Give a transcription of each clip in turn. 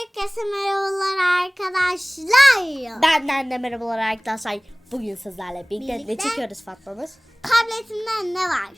Herkese merhabalar arkadaşlar. Benden de merhabalar arkadaşlar. Bugün sizlerle birlikte, ne Birlikte. çekiyoruz Fatma'mız? Tabletimde ne var?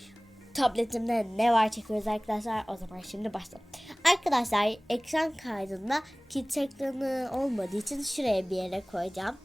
Tabletimde ne var çekiyoruz arkadaşlar. O zaman şimdi başlayalım. Arkadaşlar ekran kaydında kilit ekranı olmadığı için şuraya bir yere koyacağım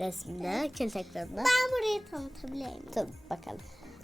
resmini kilit ekranını. Ben burayı tanıtabilir miyim? Tamam bakalım.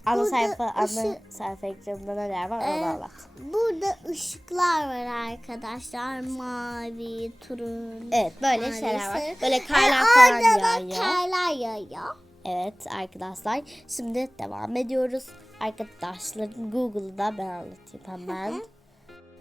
Ana Burada sayfa, ana ışı- sayfa ekranında neler var Ee, onu anlat. burada ışıklar var arkadaşlar. Mavi, turuncu. Evet böyle mavi, şeyler var. Böyle Ee, karlar falan orada da yağıyor. karlar yağıyor. Evet arkadaşlar şimdi devam ediyoruz. Arkadaşlarım Google'da ben anlatayım hemen.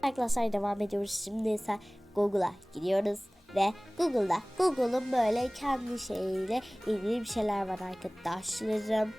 arkadaşlar devam ediyoruz. Şimdi ise Google'a gidiyoruz ve Google'da Google'un böyle kendi şeyiyle ilgili bir şeyler var arkadaşlarım.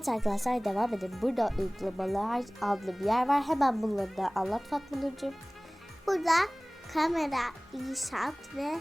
Evet arkadaşlar devam edelim. Burada uygulamalar adlı bir yer var. Hemen bunları da anlat Fatma Nurcuğum. Burada kamera, inşaat ve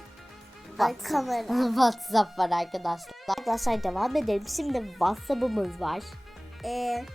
WhatsApp. kamera. WhatsApp var arkadaşlar. Arkadaşlar devam edelim. Şimdi WhatsApp'ımız var. Ee,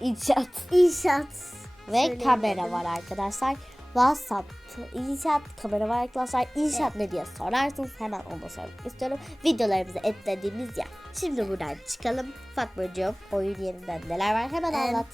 İnşaat. inşaat. Ve kamera var arkadaşlar. WhatsApp, inşaat, kamera var arkadaşlar. İnşaat ne diye sorarsınız hemen onu da sormak istiyorum. Videolarımızı eklediğimiz yer. Şimdi buradan çıkalım. Fatmacığım oyun yerinden neler var hemen Evet. anlat.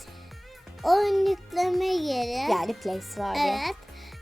Oyun yükleme yeri. Yani Play Store. Evet.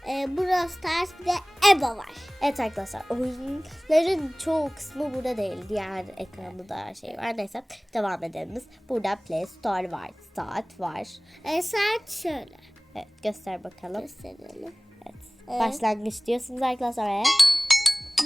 Ee, Brawl Stars bir de EBA var. evet arkadaşlar oyunların çoğu kısmı burada değil. Diğer ekranda da şey var. Neyse devam edelim. Burada Play Store var. Saat var. Ee, saat şöyle. Evet göster bakalım. Gösterelim. Evet. Evet. Başlangıç diyorsunuz arkadaşlar ve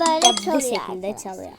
Böyle Ya çalıyor. bu şekilde arkadaşlar. çalıyor.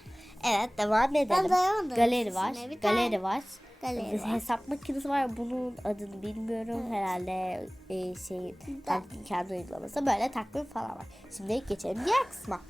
Evet devam edelim. Galeri var. Galeri var. Galeri var. Hesap makinesi var. Bunun adını bilmiyorum. Herhalde e, şey takvim kendi uygulaması. Böyle takvim falan var. Şimdi geçelim diğer kısma.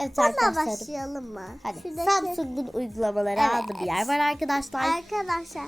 Evet arkadaşlar. başlayalım mı? Hadi. Şuradaki- Samsung'un uygulamaları Evet. adlı bir yer var arkadaşlar. Arkadaşlar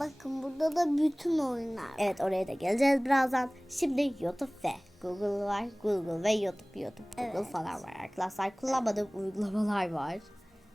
bakın burada da bütün oyunlar var. Evet oraya da geleceğiz birazdan. Şimdi YouTube ve Google var. Google ve YouTube, YouTube, Google Evet. falan var arkadaşlar. Kullanmadığım uygulamalar var.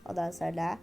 Ondan sonra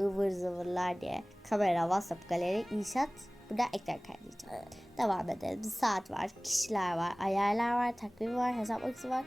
ıvır zıvırlar diye kamera, WhatsApp, galeri, inşaat. Burada ekran kaydedeceğim. Devam edelim. Saat var, kişiler var, ayarlar var, takvim var, hesap makinesi var.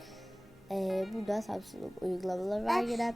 Ee, burada Samsung uygulamaları var Evet. yine.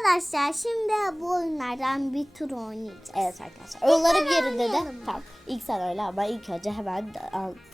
Arkadaşlar şimdi bu oyunlardan bir tur oynayacağız. Evet arkadaşlar. Onları bir yerinde de tamam. İlk sen öyle ama ilk önce hemen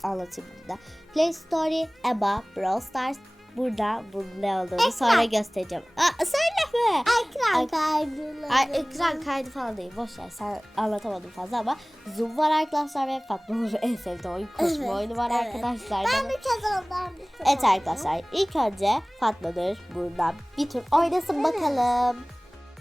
anlatayım burada. Play Store, EBA, Brawl Stars. Burada ne olduğunu Ekran. sonra göstereceğim. Aa, söyleme. Ekran Ay- kaydıları. Ay, ekran kaydı falan değil. Boş ver. Sen anlatamadın fazla ama Zoom var arkadaşlar ve Fatma'nın en sevdiği oyun koşma Evet, oyunu var evet. arkadaşlar. Ben bir kez ondan bir tur Evet arkadaşlar ilk önce Fatma'dır buradan bir tur oynasın Evet. bakalım.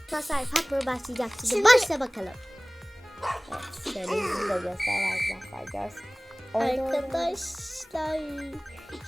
Arkadaşlar Fatma başlayacak şimdi. Şimdi- Başla bakalım. Evet, şöyle yüzünü de göster arkadaşlar görsün. Arkadaşlar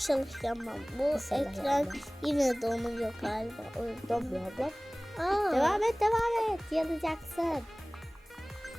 çalışamam. Bu İnşallah ekran yine donuyor galiba. O yüzden. Abla. Aa. Devam et devam et yanacaksın.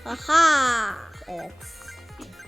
Aha. Evet.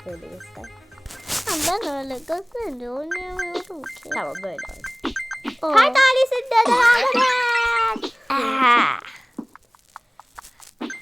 Böyle göster. Ben öyle gösterince oynayamıyorum ki. Tamam böyle oyna. Oo. Kart ailesinde devam edin.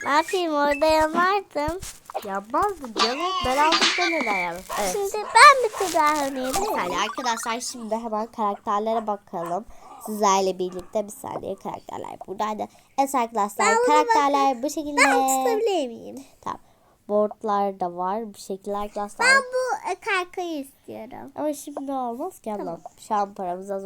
Ne yapayım orada yanardım. Yapmaz mı canım? Ben aldım da neden yalnız? Evet. Şimdi ben bir tur daha. Bir saniye arkadaşlar şimdi hemen karakterlere bakalım. Sizlerle birlikte bir saniye karakterler buradaydı. Evet arkadaşlar Ben karakterler bu şekilde. Ben tutabilir miyim? Tamam. Boardlar da var bu şekilde arkadaşlar. Ben bu e, kaykayı istiyorum. Ama şimdi olmaz ki ama şu an paramız az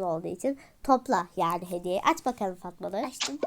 olduğu için topla yani hediye. Aç bakalım Fatma Nur. Açtım.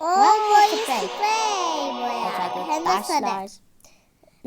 Oo boya sprey. sprey boya. Evet arkadaşlar.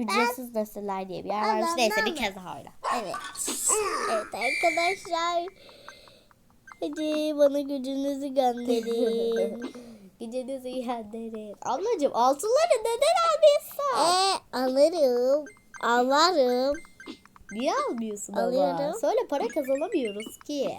Ücretsiz nesneler diye bir yer varmış. Adam, Neyse bir kez daha oyna. Evet. Evet arkadaşlar. Hadi bana gücünüzü gönderin. Gücünüzü yendirin. Ablacığım altınları neden almıyorsun? e alırım. Alırım. Niye almıyorsun ama? Alıyorum. Söyle para kazanamıyoruz ki.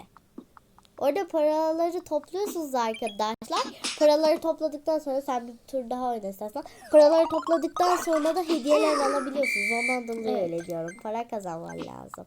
Orada paraları topluyorsunuz arkadaşlar. Paraları topladıktan sonra sen bir tur daha oyna istersen. Paraları topladıktan sonra da hediyeler alabiliyorsunuz. Ondan dolayı Evet. öyle diyorum. Para kazanman lazım.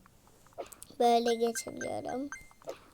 Böyle geçemiyorum.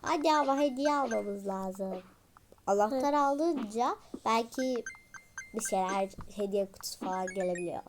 Hadi ama hediye almamız lazım. Anahtar alınca belki bir şeyler hediye kutusu falan gelebiliyor.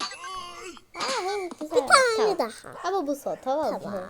Aa, güzel. Bir tane Tamam. daha. Ama bu son tamam mı? Tamam.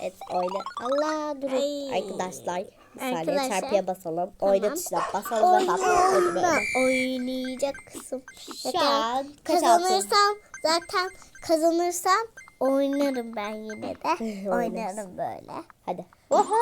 Evet öyle. Allah durun Ay. arkadaşlar. Saniye Arkadaşlar. çarpıya basalım. Oyna tuşuna basalım. Öyle böyle. oynayacak kısım. Altın? kazanırsam zaten kazanırsam oynarım ben yine de. Oynarım böyle. Hadi. Oha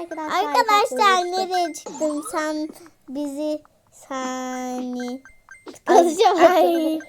arkadaşlar. Arkadaşlar nereye çıktın sen bizi sani Konuşamadım.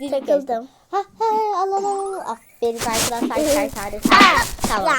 Ay, takıldım. Ha ha al al al. Aferin arkadaşlar. Tanesi. tamam.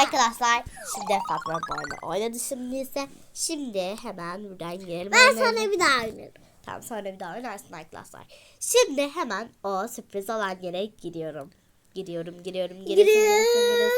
Arkadaşlar şimdi Fatma oyna oynadı şimdi ise şimdi hemen buradan girelim. Ben Oynayalım. sana bir daha oynarım. Tamam sonra bir daha oynarsın arkadaşlar. Şimdi hemen o sürpriz olan yere giriyorum. Giriyorum, giriyorum, giriyorum.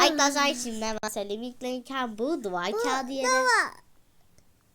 Arkadaşlar şimdi hemen söyleyeyim. Yüklenirken bu duvar kağıdı yere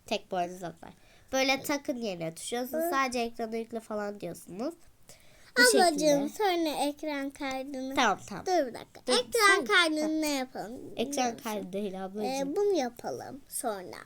tek boynuz var. Böyle takın yerine tuşluyorsunuz. Sadece ekranı yükle falan diyorsunuz. Bu Ablacığım şekilde. sonra ekran kaydını. Tamam tamam. Dur bir dakika. Dur, ekran sen- kaydını ne yapalım? Ekran kaydı değil ablacığım. Ee, bunu yapalım sonra.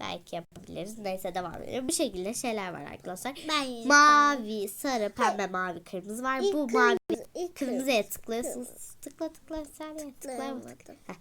Belki yapabiliriz. Neyse devam edelim. Bu şekilde şeyler var arkadaşlar. Ben yine Mavi, sarı, pembe, mavi, kırmızı var. İlk Bu mavi kırmızı, ilk Kırmızıya tıklıyorsunuz. Tıkla tıkla saniye tıklayamadık. Tıklayamadım. Heh,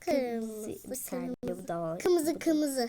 Kırmızı, bir saniye kırmızı. bu da var. Kırmızı kırmızı.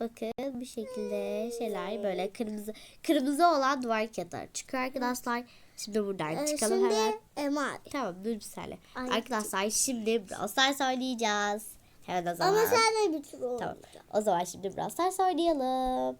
Bakın bir şekilde şeyler böyle kırmızı kırmızı olan duvar kağıtları çıkıyor arkadaşlar. Şimdi buradan Ee, çıkalım şimdi hemen. e, mavi. Tamam dur bir saniye. Ay, Arkadaşlar şimdi Brawl Stars oynayacağız. Hemen o zaman. Ama sen de bir tur Tamam. O zaman şimdi Brawl Stars oynayalım.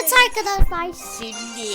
Evet arkadaşlar şimdi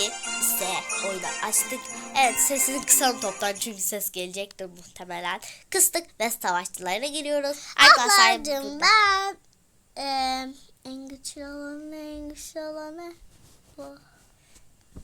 ise oyunu açtık. Evet sesini kısalım toptan çünkü ses gelecektir muhtemelen. Kıstık ve savaşçılarına giriyoruz. Arkadaşlar Ablacığım ben e, en güçlü olanı en güçlü olanı bu.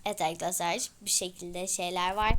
Evet arkadaşlar bir şekilde şeyler var.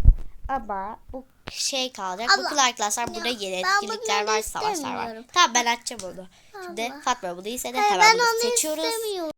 Ama bu şey kalacak. Abla, Bakın arkadaşlar burada yeni ben etkinlikler var, savaşlar var. Tamam ben açacağım onu. Şimdi Abla. Fatma bunu. Hayır, Hemen ben bunu seçiyoruz.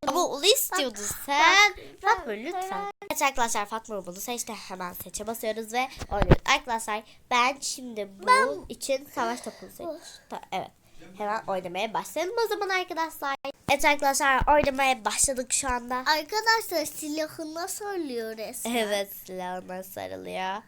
Ama onu istiyordun sen. bak, Fatma lütfen. Evet arkadaşlar Fatma bunu seçti. Hemen seçe basıyoruz ve oynuyoruz. Arkadaşlar ben şimdi bu için savaş topunu seçtim. Evet. Hemen oynamaya başlayalım o zaman arkadaşlar. Evet arkadaşlar oynamaya başladık şu anda. Arkadaşlar silahı nasıl ölüyor resmen? Evet silahına sarılıyor.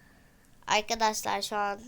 Arkadaşlar şu an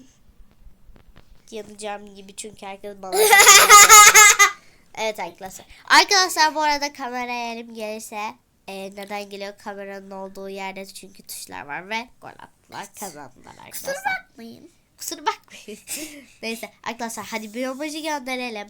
yanacağım gibi çünkü herkes bana Evet arkadaşlar. Arkadaşlar bu arada kameraya elim gelirse e, neden geliyor kameranın olduğu yerde çünkü tuşlar var ve gol attılar kazandılar arkadaşlar. Kusura bakmayın. Kusura bakmayın. Neyse arkadaşlar hadi bir emoji gönderelim.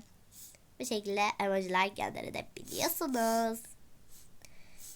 Bu şekilde emojiler gönderebiliyorsunuz.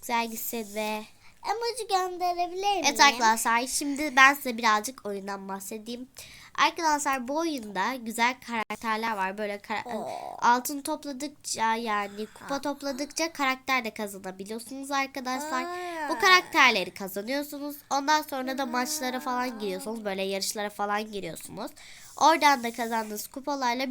Güzel gitsin ve Emoji gönderebilir miyim? Evet arkadaşlar şimdi ben size birazcık oyundan bahsedeyim. Arkadaşlar bu oyunda güzel karakterler var. Böyle kara- Oo. altın topladıkça yani kupa topladıkça karakter de kazanabiliyorsunuz arkadaşlar. Aa. Bu karakterleri kazanıyorsunuz. Ondan sonra da maçlara falan giriyorsunuz. Böyle yarışlara falan giriyorsunuz. Oradan da kazandığınız kupalarla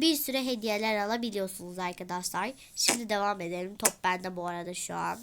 bir sürü hediyeler alabiliyorsunuz arkadaşlar. Şimdi devam edelim. Top bende bu arada şu an.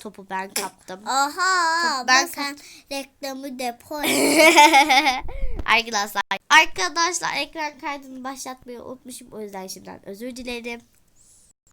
Topu ben kaptım. Aha Ben ben sen reklamı depo arkadaşlar arkadaşlar ekran kaydını başlatmayı unutmuşum o yüzden şimdiden özür dilerim.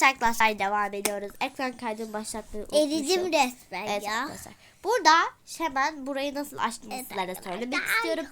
Arkadaşlar devam ediyoruz. Ekran kaydını başlatmayı unutmuşum. Eridim resmen Evet ya. arkadaşlar. Burada hemen burayı nasıl açtığımı Evet sizlere söylemek arkadaşlar. istiyorum.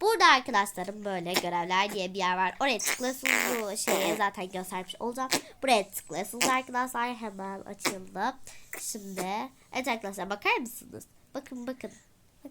Burada arkadaşlarım böyle görevler diye bir yer var. Oraya tıklıyorsunuz bu şeye zaten göstermiş olacağım. Buraya tıklıyorsunuz arkadaşlar hemen açıldı. Şimdi evet arkadaşlar bakar mısınız? Bakın bakın.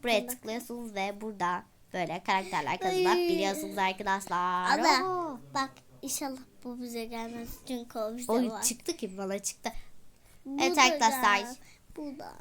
Buraya bakın. tıklıyorsunuz ve burada böyle karakterler kazanabiliyorsunuz arkadaşlar. Abla Oo. bak inşallah bu bize gelmez çünkü o bize Oy var. çıktı ki bana çıktı. Bu Evet da arkadaşlar. Bu da.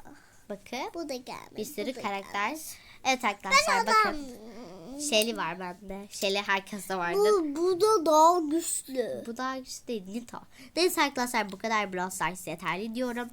Bakın Bu da gelmez. bir sürü karakter. gelmez. Evet arkadaşlar Ben bakın. adam. Shelly var bende. Shelly herkeste vardır. Bu, bu da daha güçlü. Bu daha güçlü değil. Nita. Neyse arkadaşlar bu kadar Brawl Stars yeterli diyorum.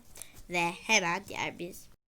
Ve hemen diğer bir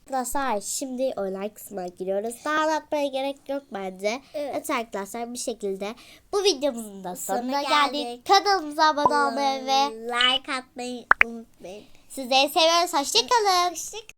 Arkadaşlar şimdi online kısmına giriyoruz. Daha anlatmaya gerek yok bence. Evet. Evet, arkadaşlar bir şekilde bu videomuzun da sonuna Sonuna geldik. geldik. Kanalımıza abone olmayı ve like atmayı unutmayın. sizleri seviyoruz. Hoşçakalın. Hoşçakalın.